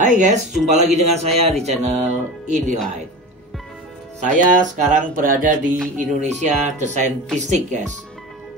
Hai guys, jumpa lagi dengan saya di channel Indie Light. Saya sekarang berada di Indonesia Desain District guys,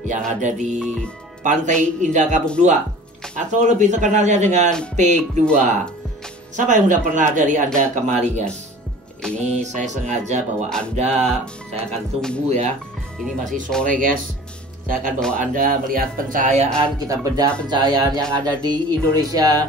yang ada di Pantai Indah Kapuk 2 atau lebih terkenalnya dengan Peak 2. Siapa yang udah pernah dari Anda kemari guys? Ini saya sengaja bawa Anda, saya akan tunggu ya. Ini masih sore guys. Saya akan bawa Anda melihat pencahayaan, kita bedah pencahayaan yang ada di Indonesia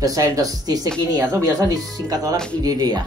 desain statistik ini atau biasa disingkat orang IDD ya.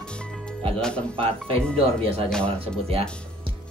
Adalah tempat vendor biasanya orang sebut ya.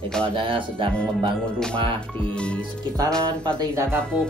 Jadi kalau anda sedang membangun rumah di sekitaran Pantai Indah Kapuk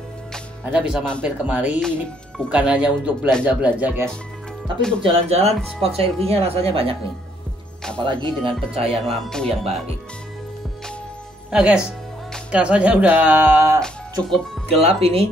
anda bisa mampir kemari. Ini bukan hanya untuk belanja-belanja guys. Tapi untuk jalan-jalan spot selfie-nya rasanya banyak nih. Apalagi dengan pencahayaan lampu yang baik. Nah guys rasanya udah cukup gelap ini.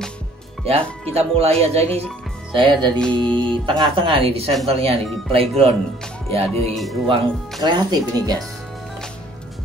Ya kita mulai aja ini saya ada di tengah-tengah nih di senternya nih di playground. Ya di ruang kreatif ini guys.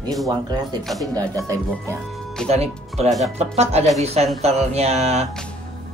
Ini ruang kreatif tapi nggak ada temboknya. Kita nih berada tepat ada di senternya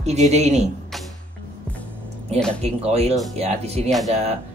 IDD ini. Ini ada King Coil ya di sini ada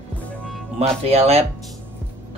Material Lab.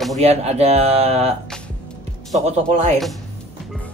Kemudian ada toko-toko lain.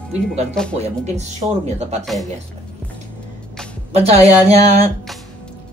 Ini bukan toko ya mungkin showroom ya tempat saya guys. Pencahayaannya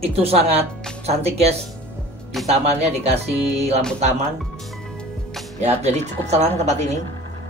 itu sangat cantik guys. Di tamannya dikasih lampu taman. Ya jadi cukup terang tempat ini.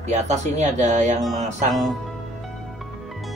Di atas ini ada yang masang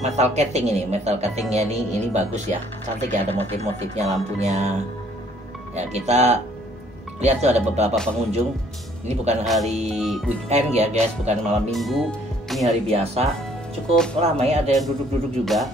metal catting ini. Metal cattingnya ini ini bagus ya. Cantik ya ada motif-motifnya lampunya. Ya kita lihat tuh ada beberapa pengunjung. Ini bukan hari weekend ya guys. Bukan malam minggu. Ini hari biasa. Cukup ramai ada yang duduk-duduk juga.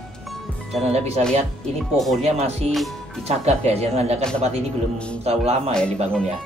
Dan anda bisa lihat ini pohonnya masih dicagak guys. Yang menandakan tempat ini belum terlalu lama ya dibangun ya.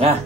Nah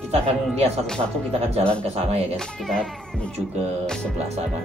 kita akan lihat satu-satu kita akan jalan ke sana ya guys. Kita menuju ke sebelah sana.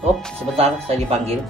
Oh sebentar saya dipanggil.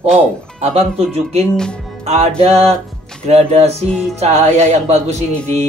Wow abang tunjukin ada gradasi cahaya yang bagus ini di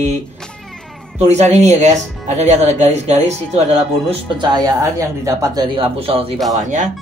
tulisan ini ya guys. Ada lihat ada garis-garis itu adalah bonus pencahayaan yang didapat dari lampu sorot di bawahnya.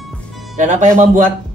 Dan apa yang membuat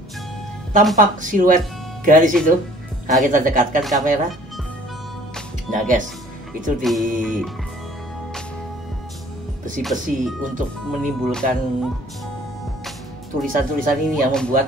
tampak siluet garis itu. Nah kita dekatkan kamera. Nah guys itu di besi-besi untuk menimbulkan tulisan-tulisan ini yang membuat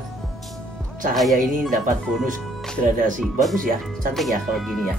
cahaya ini dapat bonus gradasi. Bagus ya cantik ya kalau gini ya.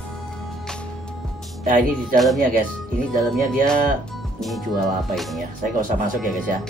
Nah ini di dalamnya guys. Ini dalamnya dia ini jual apa ini ya? Saya gak usah masuk ya guys ya.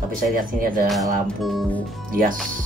Tapi saya lihat sini ada lampu hias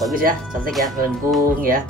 bagus ya cantik ya melengkung ya.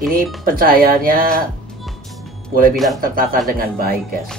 Ini pencahayaannya boleh bilang tertata dengan baik guys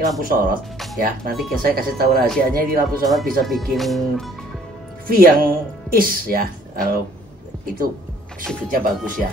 ini lampu sorot ya nanti saya kasih tahu rahasianya. Ini lampu sorot bisa bikin V yang is ya. Kalau itu sudutnya bagus ya.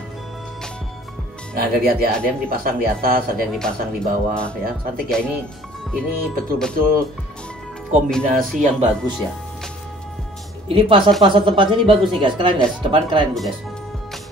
Nah ada lihat ya ada yang dipasang di atas ada yang dipasang di bawah ya. Cantik ya ini ini betul-betul kombinasi yang bagus ya ini pasar-pasar tempatnya ini bagus nih guys. Keren guys. Depan keren tuh guys.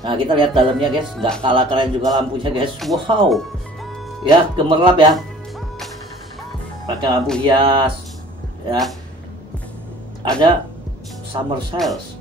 Nah kita lihat dalamnya guys. Nggak kalah keren juga lampunya guys. Wow. Ya gemerlap ya. Pakai lampu hias ya. Ada summer sales.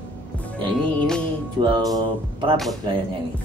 Ya ini ini jual perabot kayaknya ini.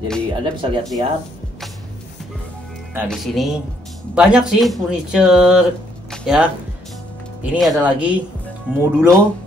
Jadi anda bisa lihat-lihat. Nah di sini banyak sih furniture ya. Ini ada lagi modulo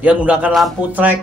dia menggunakan lampu track.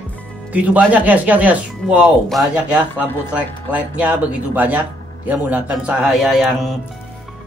Begitu banyak ya sekian ya. Wow banyak ya. Lampu track lightnya begitu banyak. Dia menggunakan cahaya yang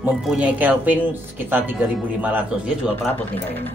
mempunyai Kelvin sekitar 3500 dia jual perabot nih kayaknya.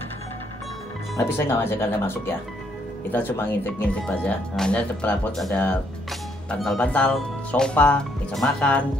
Tapi saya nggak ngajak anda masuk ya. Kita cuma ngintip-ngintip aja. Nah, ada perabot ada bantal-bantal sofa meja makan.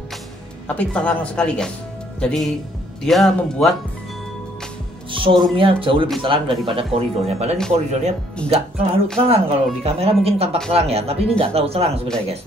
Tapi terang sekali guys. Jadi dia membuat showroomnya jauh lebih terang daripada koridornya. Padahal ini koridornya nggak terlalu terang. Kalau di kamera mungkin tampak terang ya tapi ini nggak terlalu terang sebenarnya guys.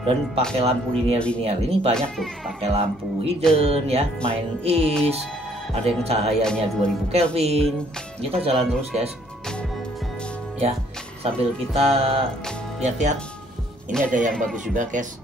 Dan pakai lampu linear-linear. Ini banyak tuh. Pakai lampu hidden ya main is. Ada yang cahayanya 2000 Kelvin. Kita jalan terus guys. Ya sambil kita lihat-lihat. Ini ada yang bagus juga guys.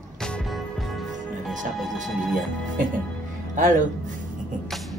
Nah, siapa itu sendirian? Halo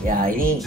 ya ini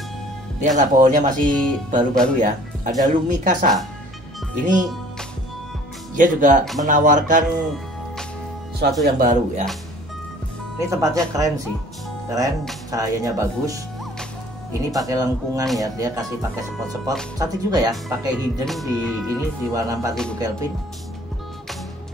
lihatlah pohonnya masih baru-baru ya. Ada lumikasa. Ini dia juga menawarkan sesuatu yang baru ya. Ini tempatnya keren sih. Keren cahayanya bagus. Ini pakai lengkungan ya dia kasih pakai spot-spot. Cantik juga ya pakai hidden di ini di warna 4000 Kelvin.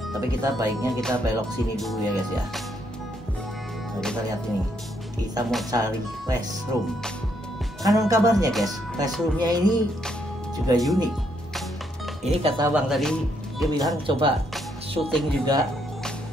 Tapi kita baiknya kita belok sini dulu ya guys ya. Nah, kita lihat ini kita mau cari restroom kanan kabarnya guys? Restroomnya ini juga unik. Ini kata bang tadi dia bilang coba syuting juga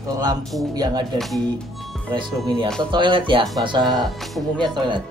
lampu yang ada di restroom ini atau toilet ya bahasa umumnya toilet.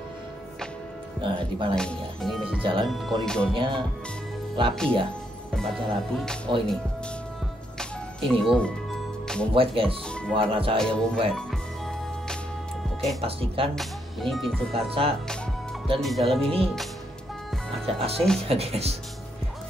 Nah di mana ini ya? Ini masih jalan koridornya rapi ya? Tempatnya rapi. Oh ini. Ini wow. Warm white guys. Warna cahaya white oke pastikan ini pintu kaca dan di dalam ini ada AC nya guys.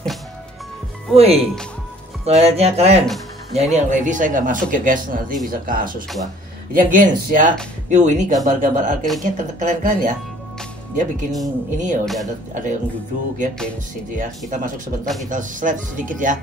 Wih toiletnya keren. Ya ini yang ready saya nggak masuk ya guys. Nanti bisa ke Asus gua. Ya gens ya. Yuk ini gambar-gambar arkeliknya keren-keren ya. Dia bikin ini ya udah ada ada yang duduk ya gens itu ya. Kita masuk sebentar kita slide sedikit ya.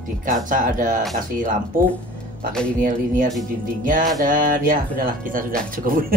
Di kaca ada kasih lampu pakai linear-linear di dindingnya dan ya udahlah kita sudah cukup.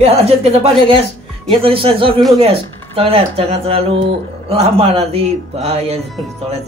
Ya lanjut ke depan ya guys. Ya tadi sensor dulu guys. Toilet jangan terlalu lama nanti bahaya. Toilet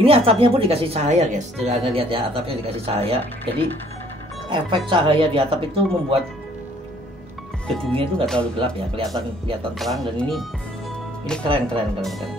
ini atapnya pun dikasih cahaya guys. Jangan lihat ya atapnya dikasih cahaya. Jadi efek cahaya di atap itu membuat gedungnya itu nggak terlalu gelap ya. Kelihatan kelihatan terang dan ini ini keren keren keren keren.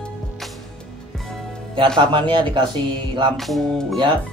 Ya tamannya dikasih lampu ya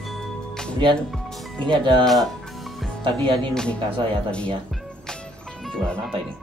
kemudian ini ada tadi ya ini lumikasa ya tadi ya. Jualan apa ini?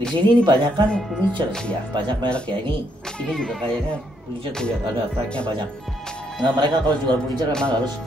Di sini ini banyak kan furniture sih ya banyak merek ya. Ini ini juga kayaknya furniture tuh ya ada tracknya banyak. Nah mereka kalau jual furniture memang harus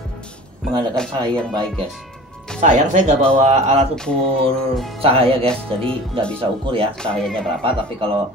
mengadakan cahaya yang baik guys. Sayang saya nggak bawa alat ukur cahaya guys. Jadi nggak bisa ukur ya cahayanya berapa. Tapi kalau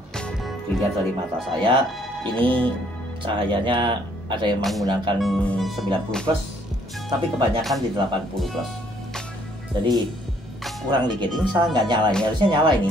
dilihat dari mata saya ini cahayanya ada yang menggunakan 90 plus tapi kebanyakan di 80 plus. Jadi kurang dikit. Ini salah nggak nyala ini harusnya nyala ini.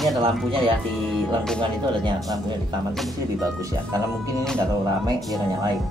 Ini ada lampunya ya di lengkungan itu adanya lampunya di taman. Itu lebih bagus ya karena mungkin ini nggak terlalu ramai dia nggak nyalain.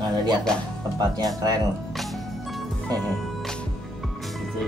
Nah lihat dah tempatnya keren. Itu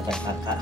ada kakak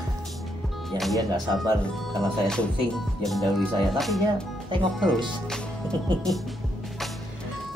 yang dia nggak sabar karena saya surfing dia mendahului saya. Tapi dia tengok terus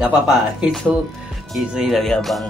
nggak apa-apa itu istri dari abang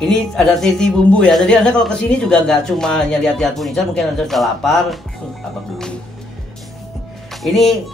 ini ada sisi bumbu ya jadi anda kalau ke sini juga nggak cuma hanya lihat-lihat furniture mungkin anda sudah lapar hmm, apa dulu ini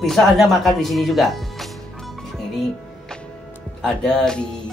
bisa anda makan di sini juga ini ada di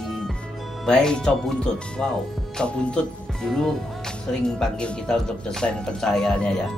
Bay Cobuntut. Wow, Cobuntut dulu sering panggil kita untuk desain pencahayaannya ya.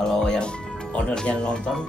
Kalau yang ownernya nonton,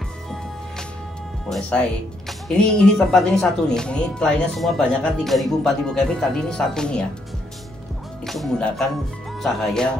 boleh saya. Ini ini tempat ini satu nih. Ini kliennya semua banyak kan 3000 4000 Kelvin. Tadi ini satu nih ya. Itu menggunakan cahaya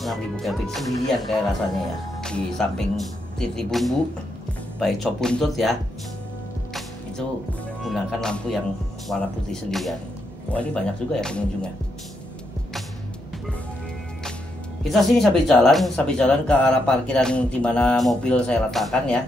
6000 Kelvin sendirian kayak rasanya ya. Di samping titik bumbu baik cobuntut ya. Itu menggunakan lampu yang warna putih sendirian. Wah ini banyak juga ya pengunjungnya. Kita sini sambil jalan, sambil jalan ke arah parkiran di mana mobil saya letakkan ya.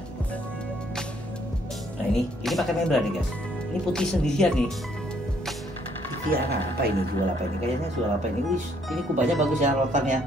Nah ini, ini pakai membran nih guys. Ini putih sendirian nih. Nah, apa ini jual apa ini? Kayaknya jual apa ini? Wih, ini kubahnya bagus ya rotannya.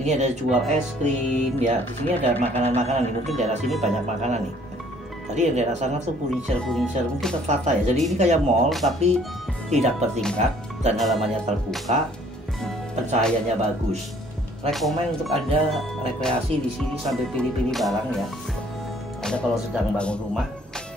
Ini ada jual es krim ya. Di sini ada makanan-makanan nih. Mungkin daerah sini banyak makanan nih tadi yang daerah sana tuh furniture furniture mungkin tertata ya jadi ini kayak mall tapi tidak bertingkat dan halamannya terbuka pencahayaannya bagus rekomen untuk anda rekreasi di sini sambil pilih-pilih barang ya anda kalau sedang bangun rumah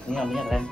ini namanya keren.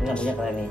Ini namanya keren nih.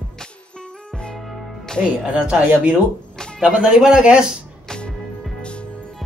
Hei ada cahaya biru. Dapat dari mana guys?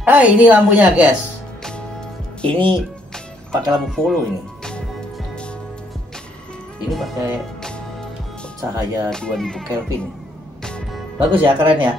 Ah ini lampunya guys. Ini pakai lampu follow ini. Ini pakai cahaya 2000 Kelvin. Bagus ya keren ya.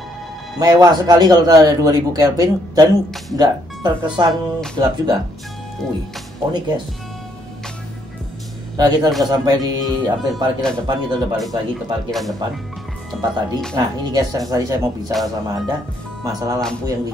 Mewah sekali kalau ada 2000 Kelvin dan nggak terkesan gelap juga. Wih oh nih guys nah kita udah sampai di hampir parkiran depan kita udah balik lagi ke parkiran depan tempat tadi. Nah ini guys yang tadi saya mau bicara sama anda masalah lampu yang di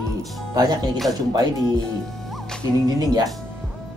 banyak yang kita jumpai di dinding-dinding ya.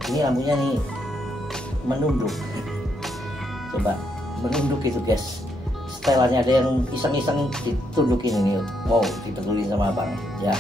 Ini lampunya nih menunduk. Coba menunduk itu guys. Setelannya ada yang iseng-iseng ditundukin ini. Wow dibetulin sama abang ya.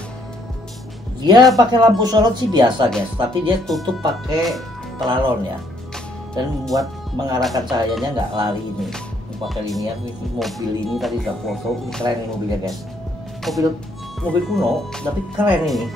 Dia pakai lampu sorot sih biasa guys. Tapi dia tutup pakai pelalon ya dan buat mengarahkan cahayanya nggak lari ini. Pakai linier mobil ini tadi udah foto ini keren ini mobilnya guys. Mobil mobil kuno tapi keren ini.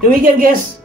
Demikian guys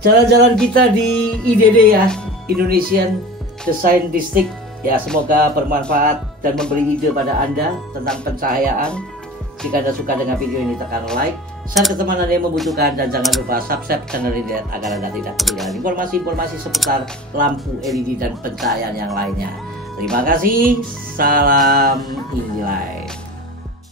jalan-jalan kita di IDD ya Indonesian Design District. Ya semoga bermanfaat dan memberi ide pada anda tentang pencahayaan jika anda suka dengan video ini tekan like. Share ke teman anda yang membutuhkan dan jangan lupa subscribe channel ini agar anda tidak ketinggalan informasi-informasi seputar lampu LED dan pencahayaan yang lainnya. Terima kasih. Salam nilai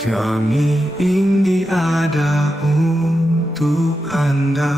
kami ingin ada untuk Anda